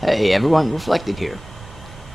Hey everyone, Reflected here.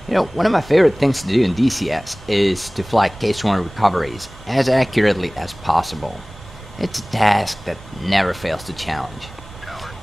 You know, one of my favorite things to do in DCS is to fly case 1 recoveries as accurately as possible. It's a task that never fails to challenge.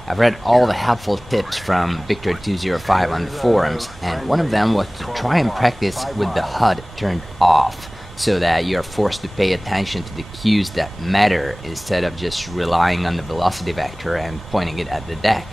I've read all the helpful tips from Victory205 on the forums, and one of them was to try and practice with the HUD turned off, so that you're forced to pay attention to the cues that matter instead of just relying on the velocity vector and pointing it at the deck,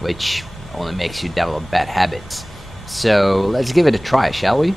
which only makes you develop bad habits. So let's give it a try, shall we?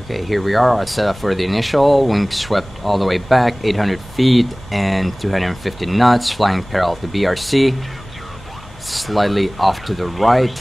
Okay, here we are, Set up for the initial, wing swept all the way back, 800 feet and 250 knots, flying parallel to BRC, slightly off to the right.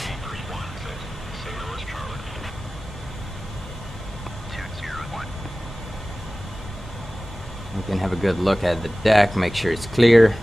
We can have a good look at the deck, make sure it's clear.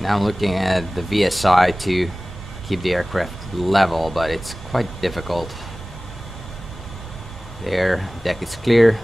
Now I'm looking at the VSI to keep the aircraft level, but it's quite difficult. There, deck is clear.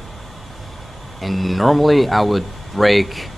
And normally I would break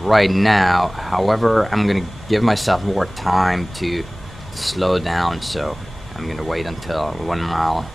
right now. However, I'm gonna give myself more time to, slow down, so I'm gonna wait until one mile,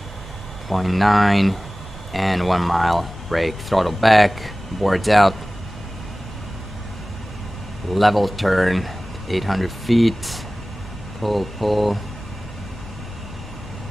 0.9, and one mile break, throttle back, boards out, level turn 800 feet pull pull.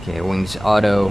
Okay wings auto.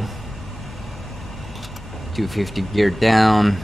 250 gear down.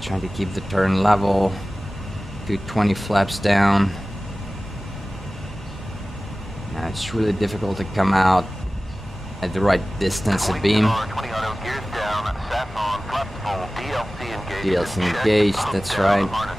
Trying to keep the turn level. 220 flaps down. Now it's really difficult to come out at the right distance of beam. DLC engaged, that's right.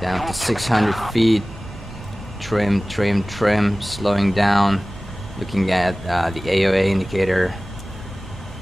Down to 600 feet. Trim, trim, trim, slowing down. Looking at uh, the AOA indicator.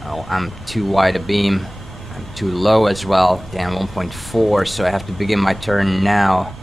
Oh, I'm too wide a beam. I'm too low as well. Down 1.4, so I have to begin my turn now.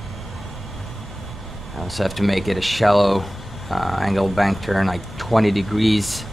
I also have to make it a shallow uh, angle bank turn, like 20 degrees.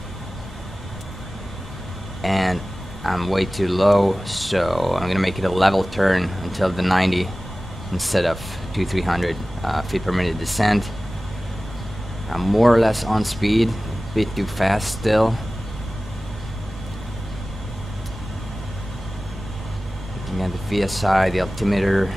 And I'm way too low, so I'm gonna make it a level turn until the 90 instead of 2 300 uh, feet per minute descent. I'm more or less on speed, a bit too fast still. Looking at the VSI, the altimeter,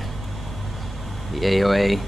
the AOA.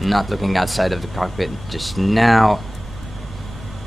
not looking outside of the cockpit just now.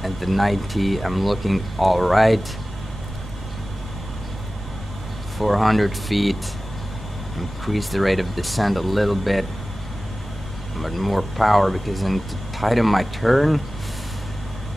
At the 90, I'm looking alright. 400 feet increase the rate of descent a little bit but more power because then to tighten my turn.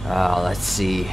Uh, let's see.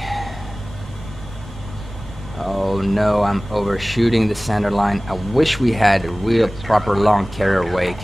Oh no I'm overshooting the center line. I wish we had a real proper long carrier wake.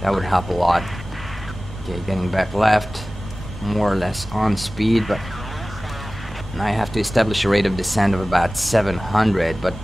That would help a lot. Okay getting back left more or less on speed but now I have to establish a rate of descent of about 700 but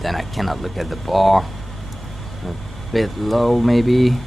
then I cannot look at the ball. A bit low maybe.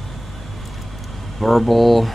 Verbal.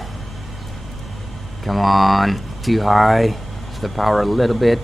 Come on. Too high. Just the power a little bit.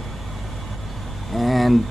And...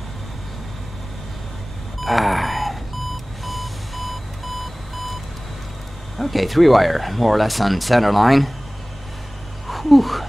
Ah. Okay, three wire. More or less on center line. Whew.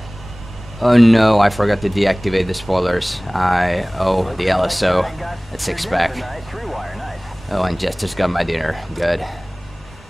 Oh no, I forgot to deactivate the spoilers. I owe the LSO at six pack. Oh, and Jester's got my dinner. Good.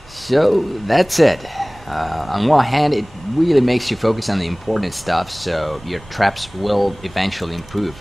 So, that's it. Uh, on one hand, it really makes you focus on the important stuff, so your traps will eventually improve.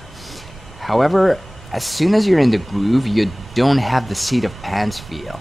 However, as soon as you're in the groove, you don't have the seat of pants feel.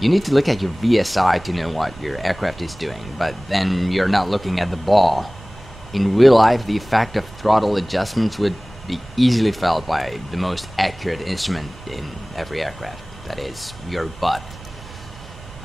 You need to look at your VSI to know what your aircraft is doing, but then you're not looking at the ball in real life, the effect of throttle adjustments would be easily felt by the most accurate instrument in every aircraft, that is, your butt.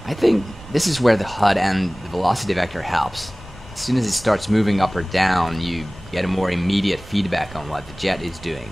I think this is where the HUD and the velocity vector helps. As soon as it starts moving up or down, you get a more immediate feedback on what the jet is doing.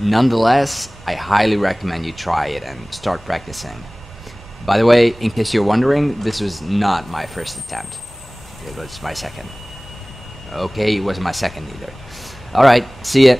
Nonetheless, I highly recommend you try it and start practicing. By the way, in case you're wondering, this was not my first attempt. It was my second. Okay, it wasn't my second either. Alright, see ya.